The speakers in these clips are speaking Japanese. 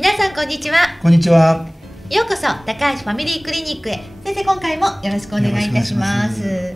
皆さんこんにちは。こんにちは。ようこそ高橋ファミリークリニックへ。先生今回もよろしくお願いいたします。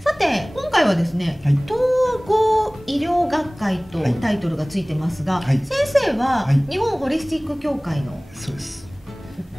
さて今回はですね、はい。統合医療学会とはい。タイトルがついてますが、はい。先生ははい。日本ホリスティック協会のそうです。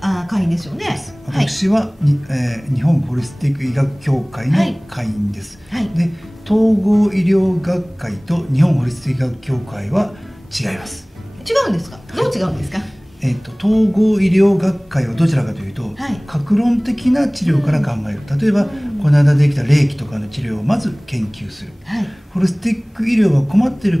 あ会員ですよね。はい。私は、にえー日本ホリスティック医学協会のはい。会員です。はい。で、統合医療学会と日本ホリスティック医学協会は違います。違うんですか？どう違うんですか？えっ、と統合医療学会はどちらかというと、はい。格論的な治療から考える。例えば、うん。この間できた霊気とかの治療をまず研究する。はい。ホリスティック医療は困っている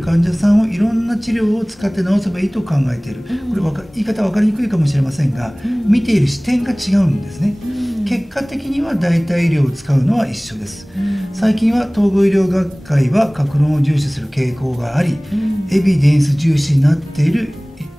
患者さんをいろんな治療を使って治せばいいと考えている、うん。これわか言い方分かりにくいかもしれませんが、うん。見ている視点が違うんですね、うん。結果的には代替医療を使うのは一緒です。うん。最近は統合医療学会は格論を重視する傾向がありうん。エビデンス重視になっている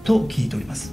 と聞いております。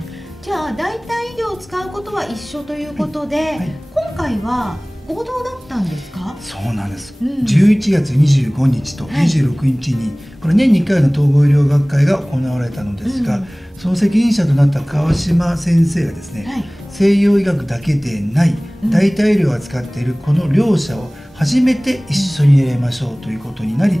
じゃあ代替医療を使うことは一緒ということで、はい。今回は合同だったんですか？そうなんです、うん。11月25日とはい。26日に、これ年に1回の統合医療学会が行われたのですが、うん。その責任者となった川島先生がですね、はい。西洋医学だけでないうん。代替医療を扱っているこの両者を初めて一緒に入れましょうということになり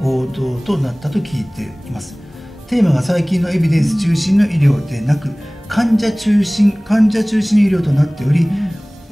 合同となったと聞いていますテーマが最近のエビデンス中心の医療でなく患者中心患者中心の医療となっており、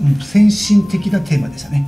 うん。先進的なテーマでしたね。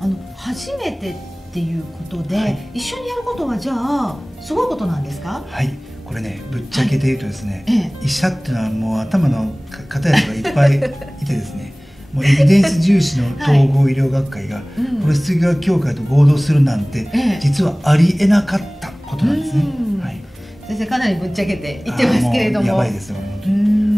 あの初めてっていうことで、はい。一緒にやることはじゃあすごいことなんですか？はい。これねぶっちゃけて言うとですね、ええ。医者っていうのはもう頭の硬い人がいっぱい いてですねもうエビデンス重視の統合医療学会がうん。ホリスティック学協会と合同するなんて、ええ。実はありえなかったことなんですね。うん。はい、先生かなりぶっちゃけて言ってますけれども。やばいですよう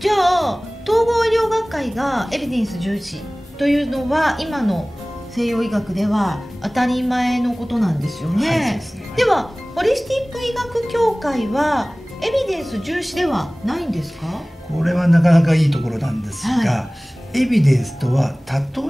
じゃあ統合医療学会がエビデンス重視というのは今の西洋医学では当たり前のことなんですよね。はいですね。ではホリスティック医学協会はエビデンス重視ではないんですか？これはなかなかいいところなんですが、はエビデンスとは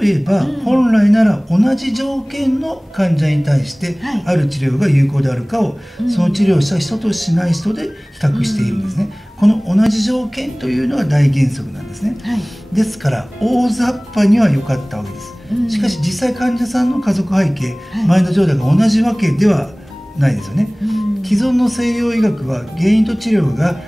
例えば、うん。本来なら同じ条件の患者に対してはい。ある治療が有効であるかを、うん。その治療をした人としない人で比較しているんですね、この同じ条件というのが大原則なんですね。はい。ですから大雑把には良かったわけです。うん。しかし実際患者さんの家族背景、はい。マインド状態が同じわけではないですよね。うん。既存の西洋医学は原因と治療が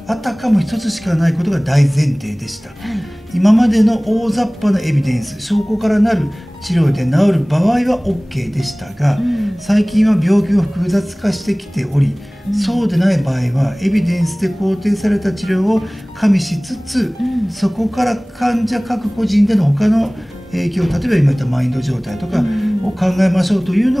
あたかも一つしかないことが大前提でした。はい今までの大雑把なエビデンス証拠からなる治療で治る場合は OK でしたが、うん。最近は病気が複雑化してきており、うん。そうでない場合はエビデンスで肯定された治療を加味しつつ、うん。そこから患者各個人での他の影響例えば今言ったマインド状態とかうん。を考えましょうというの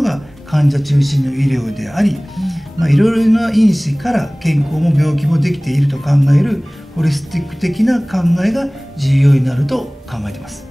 が患者中心の医療であり、まあ、いろいろな因子から健康も病気もできていると考えるホリスティック的な考えが重要になると考えています。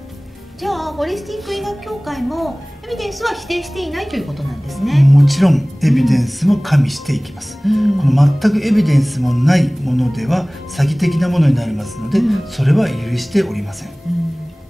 じゃあホリスティック医学協会もエビデンスは否定していないということなんですね。もちろんエビデンスも加味していきます。うんこの全くエビデンスもないものでは詐欺的なものになりますので、うんそれは許しておりません。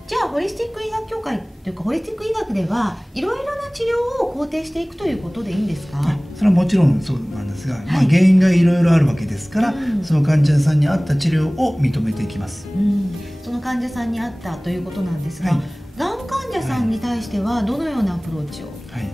うんじゃあホリスティック医学協会というかホリスティック医学ではいろいろな治療を肯定していくということでいいんですか、それはもちろんそうなんですが、まあ、はい原因がいろいろあるわけですから、うん。その患者さんに合った治療を認めていきます。うん、その患者さんに合ったということなんですが、はい。がん患者さんに対してはどのようなアプローチを、はい、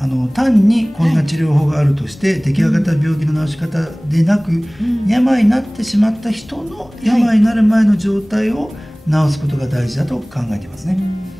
あの単にこんな治療法があるとして、出来上がった病気の治し方でなく、うん。病になってしまった人の病になる前の状態を治すことが大事だと考えていますね。うん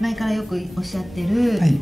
前からよくおっしゃってるはい、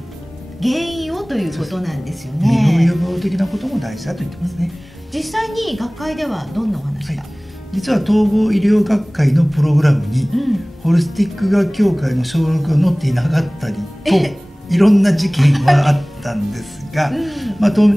原因をということなんですよね予。防的なことも大事だと言ってますね。実際に学会ではどんなお話が、はい実は統合医療学会のプログラムに、うんホリスティック学協会の登録が載っていなかったりとえ？いろんな事件はあったんですが、うんまあ、統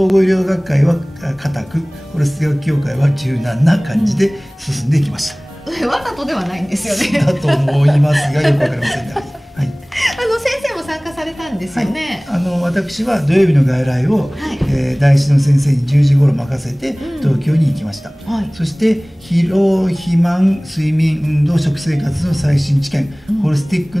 合医療学会はあ固くホリスティック学協会は柔軟な感じで進んでいきました。わざとではないんですよね。だと思いますがよくわかりませんね。はい。はいあの先生も参加されたんですよね。あの私は土曜日の外来を、はい。えー大師の先生に10時頃任せてうん。東京に行きました、はい。そして疲労肥満睡眠運動食生活の最新知見、うん。ホリスティック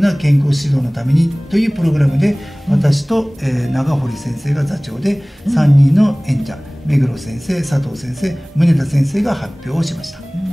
な健康指導のためにというプログラムで、私と、えー長堀先生が座長でうん。3人の演者目黒先生佐藤先生宗田先生が発表をしました、うん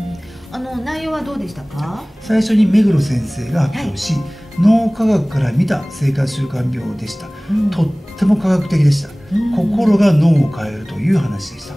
あの内容はどうでしたか？最初に目黒先生が発表し、脳科学から見た生活習慣病でした、うん。とっても科学的でした、うん。心が脳を変えるという話でした、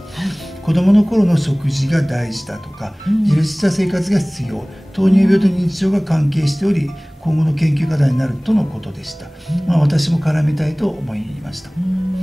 子供の頃の食事が大事だとか、うん。自立した生活が必要。糖尿病と認知症が関係しており今後の研究課題になるとのことでした、うん。まあ、私も絡めたいと思いました、うん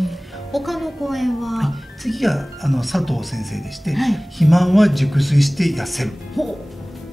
他の講演は、次があの佐藤先生でして、はい。肥満は熟睡して痩せる。ほ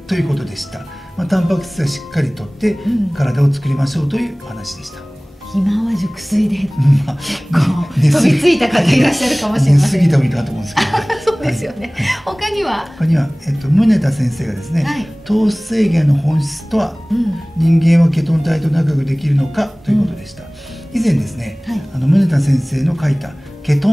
ということでした、まあ、タンパク質はしっかりとってうん。体を作りましょうというお話でした、肥満は熟睡で。まあ 飛びついた方いらっしゃるかもしれません。寝すぎてもいいかと思うんですけどですよね、他には？他には、えっと、宗田先生がですね、はい。糖質制限の本質とはうん。人間はケトン体と仲良くできるのかということでした、以前ですね、はい。あの宗田先生の書いた「ケト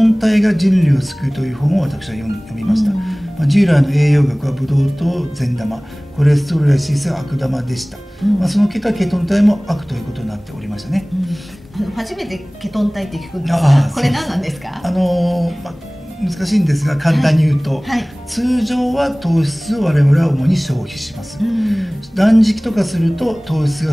ン体が人類を救う」という本を私は読みました、うん。まあ、従来の栄養学はブドウ糖善玉コレステロールや脂質が悪玉でした、うん。まあ、その結果ケトン体も悪ということになっておりましたね。うん。あの初めてケトン体って聞くんですあがあこれ何なんですか？あのーまあ、難しいんですが簡単に言うと、はい、通常は糖質を我々は主に消費します、うん。断食とかすると糖質が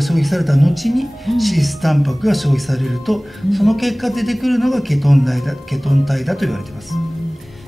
消費された後にうん。脂質タンパクが消費されると、うん。その結果出てくるのがケトン体だケトン体だと言われています、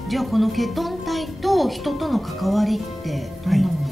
じゃあこのケトン体と人との関わりってどんなものが、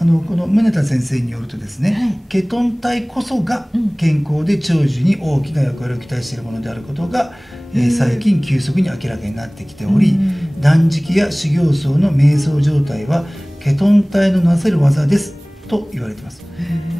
あのこの宗田先生によるとですね、はい。ケトン体こそがうん。健康で長寿に大きな役割を期待しているものであることが、え最近急速に明らかになってきており、うん。断食や修行僧の瞑想状態はケトン体のなせる技ですと言われています。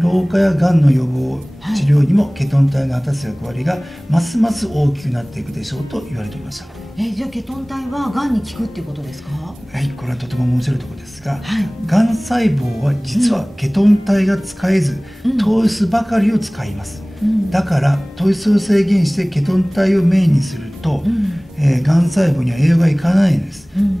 老化やがんの予防はい治療にもケトン体が果たす役割がますます大きくなっていくでしょうと言われておりました。えじゃあケトン体はがんに効くっていうことですか？はいこれはとても面白いところですがはい。がん細胞は実はケトン体が使えず、うん。糖質ばかりを使います。うんだから糖質を制限してケトン体をメインにすると、うん。えーがん細胞には栄養がいかないんです。うん。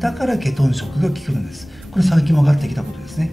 だからケトン食が効くんです。これ最近分かってきたことですね。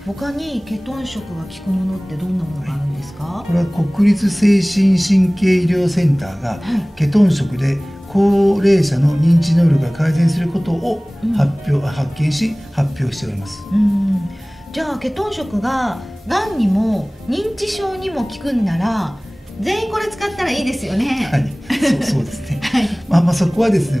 他にケトン食が効くものってどんなものがあるんですか？これは国立精神神経医療センターがはい。ケトン食で高齢者の認知能力が改善することをうん。発表、発見し発表しております。うんじゃあケトン食ががんにも認知症にも効くんなら全員これ使ったらいいですよね。はい。そうそうですね。はい。まあまあそこはですね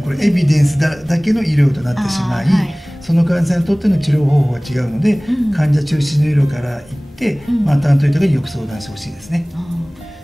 これエビデンスだだけの医療となってしまい、はい。その患者さんにとっての治療方法が違うので、うん。患者中心の医療から行って、うん。まあ担当医とかによく相談してほしいですね。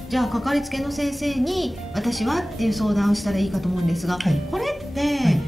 じゃあかかりつけの先生に私はっていう相談をしたらいいかと思うんですが、はい。これって、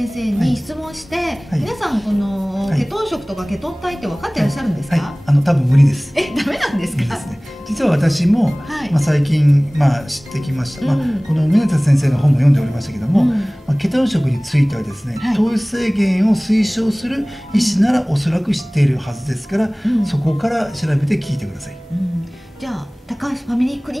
先生はい。に質問して、はい。皆さんこのはい。ケトン食とかケトン体って分かってらっしゃるんですか、はい。あの多分無理です。えダメなんですか？ね。実は私も、はい。まあ、最近、まあ、知ってきました、まあうん、この宗田先生の本も読んでおりましたけども、うん。まあ、ケトン食についてはですね、はい。糖質制限を推奨する医師ならおそらく知っているはずですから、うん。そこから調べて聞いてください。うん。じゃあ高橋ファミリークリ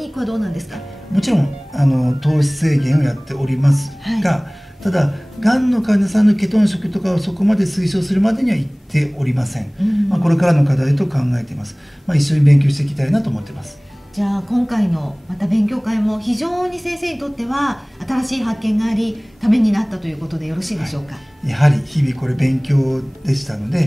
ニックはどうなんですか？もちろんあの糖質制限をやっておりますが、ただがんの患者さんのケトン食とかをそこまで推奨するまでには行っておりません、うんまあ、これからの課題と考えています、まあ、一緒に勉強していきたいなと思ってます。じゃあ今回のまた勉強会も非常に先生にとっては新しい発見がありためになったということでよろしいでしょうか、やはり日々これ勉強でしたので、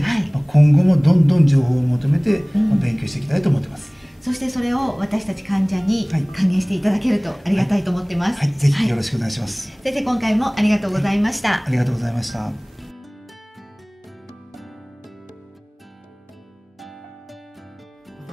はい。まあ今後もどんどん情報を求めて、勉強していきたいと思ってますそしてそれを私たち患者にはい。還元していただけるとありがたいと思ってます、はい。ぜひよはい。ろしくお願いします、先生今回もありがとうございました、ありがとうございました。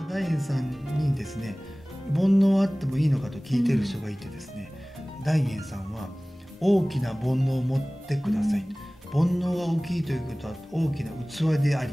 大円さんにですね煩悩あってもいいのかと聞いてる人がいてですね、大円さんは大きな煩悩を持ってください、煩悩が大きいということは大きな器であり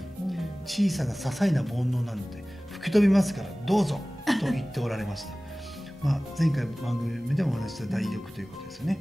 小さな些細な煩悩なので吹き飛びますからどうぞと言っておられました。まあ前回番組でもお話しした大力ということですよね、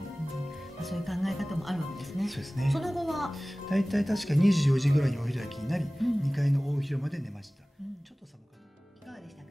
まあそういう考え方もあるわけですね。そうですね。その後は、大体確か24時ぐらいにお開きになり、うん。2階の大広間で寝ました。うん。ちょっと寒かっいかがでしたか？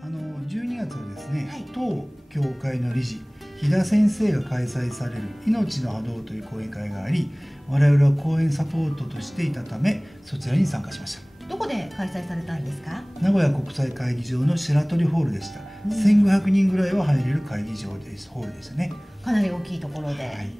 たあの12月はですね、はい。当協会の理事飛田先生が開催される「命の波動」という講演会があり我々は講演サポートとしていたためそちらに参加しましたどこで開催されたんですか？名古屋国際会議場の白鳥ホールでした、うん。1500人ぐらいは入れる会議場です。ホールでしたね。かなり大きいところで、はい。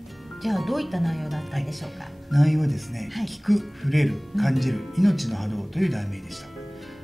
じゃあどういった内容だったんでしょうか、内容はですね、はい。聞く触れる感じる、命の波動という題名でした。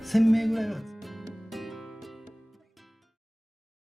1000名ぐらいは